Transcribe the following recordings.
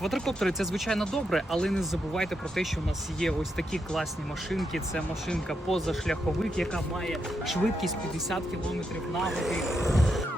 Квадрокоптери це звичайно добре, але не забувайте про те, що в нас є ось такі класні машинки. Це машинка позашляховик, яка має швидкість 50 км на годину.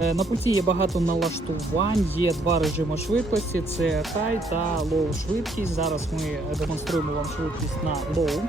На пульті є багато налаштувань, є два режими швидкості: це high та low швидкість. Зараз ми демонструємо вам швидкість на low.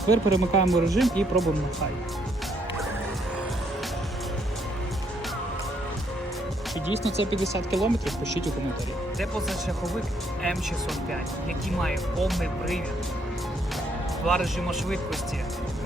Тепер перемикаємо режим і пробуємо на high. Чи дійсно це 50 км? Пишіть у коментарі. Це позашляховик М605, який має повний привід два режими швидкості,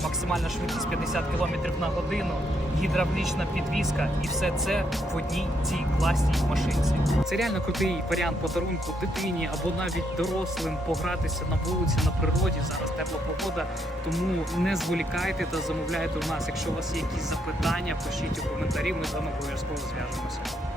максимальна швидкість 50 км на годину, гідравлічна підвізка, і все це в одній цій класній машинці. Це реально крутий варіант подарунку дитині або навіть дорослим погратися на вулиці на природі. Зараз тепла погода, тому не зволікайте та замовляйте у нас. Якщо у вас є якісь запитання, пишіть у коментарі. Ми з вами обов'язково зв'яжемося.